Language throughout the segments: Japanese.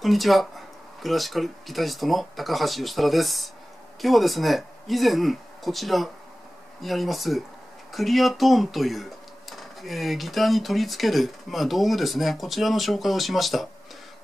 こんにちは。クラシカルギタリストの高橋義太です。今日はですね以前こちらにありますクリアトーンという、えー、ギターに取り付ける、まあ、道具ですね。こちらの紹介をしました、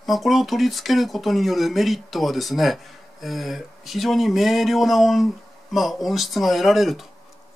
まあ、これを取り付けることによるメリットはですね、えー、非常に明瞭な音,、まあ、音質が得られると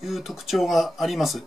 いう特徴があります。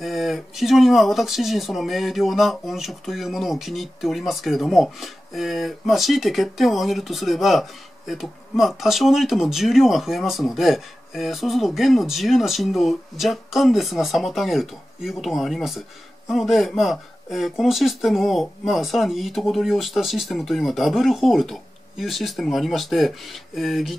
えー、非常にまあ私自身その明瞭な音色というものを気に入っておりますけれども、えー、まあ強いて欠点を挙げるとすれば、えーとまあ、多少なりとも重量が増えますので、えー、そうすると弦の自由な振動を若干ですが妨げるということがあります。なので、まあえー、このシステムを、まあ、さらにいいとこ取りをしたシステムというのがダブルホールというシステムがありまして、えー、ギ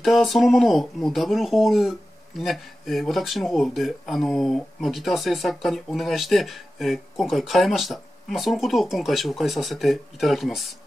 ターそのものをもうダブルホールね、えー、私の方で、あのまあ、ギター制作家にお願いして、えー、今回変えました。まあ、そのことを今回紹介させていただきます。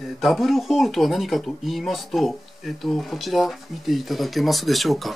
えダブルホールとは何かと言いますと、えっ、と、こちら見ていただけますでしょうか。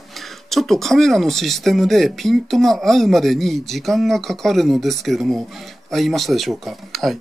ちょっとカメラのシステムでピントが合うまでに時間がかかるのですけれども、合いましたでしょうか？はい。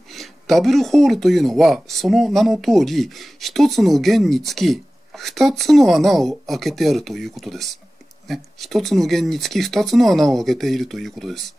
ダブルホールというのは、その名の通り、一つの弦につき、二つの穴を開けてあるということです。ね、一つの弦につき二つの穴を開けているということです。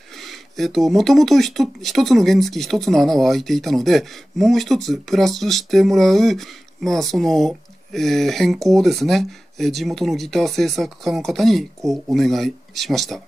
えっ、ー、と、もともと一つの弦につき一つの穴は開いていたので、もう一つプラスしてもらう、まあ、その、えー、変更をですね、え地元のギター制作家の方に、こう、お願いしました。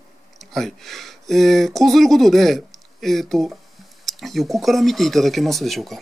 はい。えー、こうすることで、えっ、ー、と、横から見ていただけますでしょうか。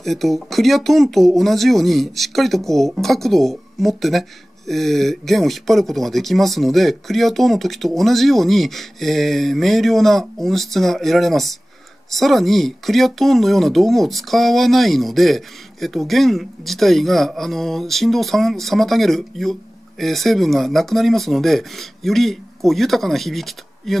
えっ、と、クリアトーンと同じように、しっかりとこう、角度を持ってね、えー、弦を引っ張ることができますので、クリア等の時と同じように、えー、明瞭な音質が得られます。さらに、クリアトーンのような道具を使わないので、えっと、弦自体が、あの、振動を妨げるよ、えー、成分がなくなりますので、より、こう、豊かな響きという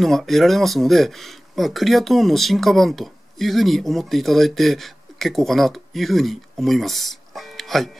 のが得られますので、まあ、クリアトーンの進化版というふうに思っていただいて結構かなというふうに思います。はい。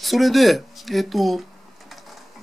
それで、えっと、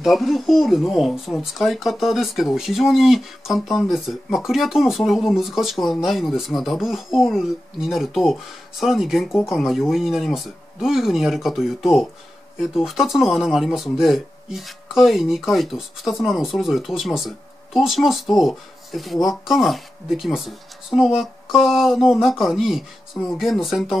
ダブルホールのその使い方ですけど、非常に簡単です。まあ、クリアトーンもそれほど難しくはないのですが、ダブルホールになると、さらに原稿感が容易になります。どういう風にやるかというと、えっ、と、2つの穴がありますので、1回、2回と2つの穴をそれぞれ通します。通しますと、えっ、と、輪っかができます。その輪っかの中に、その弦の先端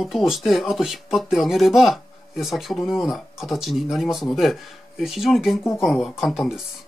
を通して、あと引っ張ってあげれば、先ほどのような形になりますので、非常に原稿感は簡単です。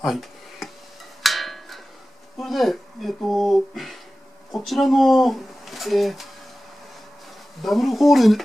はい。それで、えっ、ー、と、こちらの、えー、ダブルホール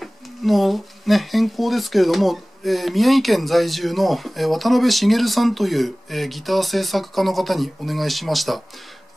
の、ね、変更ですけれども、えー、宮城県在住の、え、渡辺茂さんという、え、ギター制作家の方にお願いしました。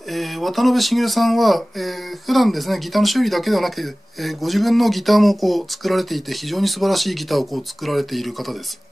えー、渡辺茂さんは、えー、普段ですね、ギターの修理だけではなくて、えー、ご自分のギターもこう作られていて、非常に素晴らしいギターをこう作られている方です。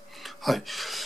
はい。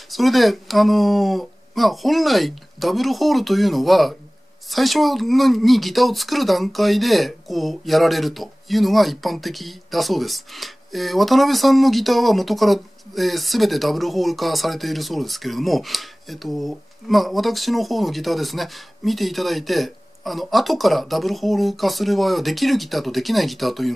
それで、あのー、まあ、本来、ダブルホールというのは、最初にギターを作る段階で、こう、やられるというのが一般的だそうです。えー、渡辺さんのギターは元から、えー、全てダブルホール化されているそうですけれども、えっ、と、まあ、私の方のギターですね、見ていただいて、あの、後からダブルホール化する場合は、できるギターとできないギターという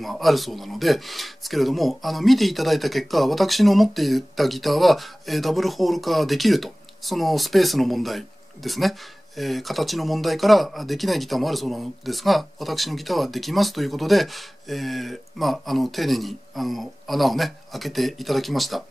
のがあるそうなので、ですけれども、あの、見ていただいた結果、私の持っていたギターは、え、ダブルホール化できると。そのスペースの問題ですね。え、形の問題からできないギターもあるそうなのですが、私のギターはできますということで、えー、まあ、あの、丁寧に、あの、穴をね、開けていただきました。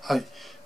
はい。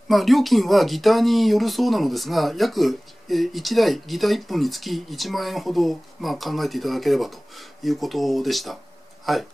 まあ、料金はギターによるそうなのですが、約1台、ギター1本につき1万円ほど、まあ、考えていただければということでした。はい。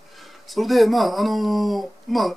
それで、まあ、あの、まあ、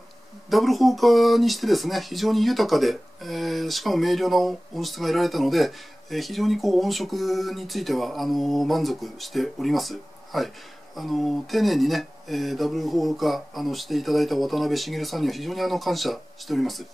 ダブル放火にしてですね、非常に豊かで、えー、しかも明瞭な音質が得られたので、えー、非常にこう音色については、あの満足しております。はい。あの丁寧にね、えダブル放火あのしていただいた渡辺茂さんには非常にあの感謝しております。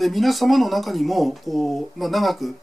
で皆様の中にもこう、まあ、長く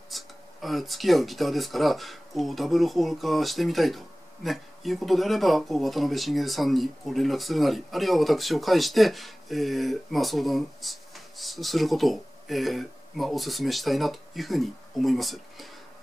付き合うギターですからこうダブルホール化してみたいと、ね、いうことであればこう渡辺茂さんにこう連絡するなりあるいは私を介して、えーまあ、相談することを、えーまあ、お勧めしたいなというふうに思います。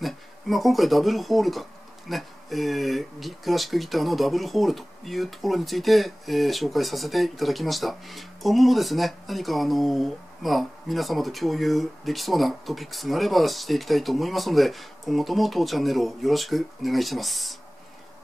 ね。まあ、今回ダブルホール化ね、えークラシックギターのダブルホールというところについて、えー紹介させていただきました。今後もですね何かあのまあ皆様と共有できそうなトピックスがあればしていきたいと思いますので今後とも当チャンネルをよろしくお願いします。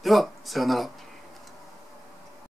ではさようなら。